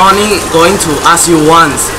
only going to ask you once.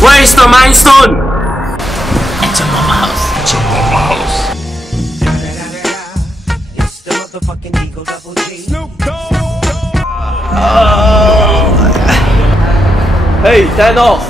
Where is the mind stone? It's a mama house. It's a mama house. It's the motherfucking Eagle Double G. Hey, Thanos!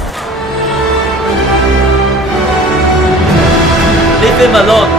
Leave him alone.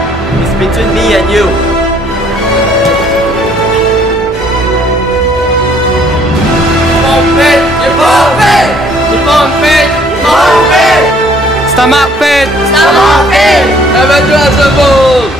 It's between me and you. Stomach pain! Avengers Assemble!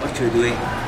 What you doing?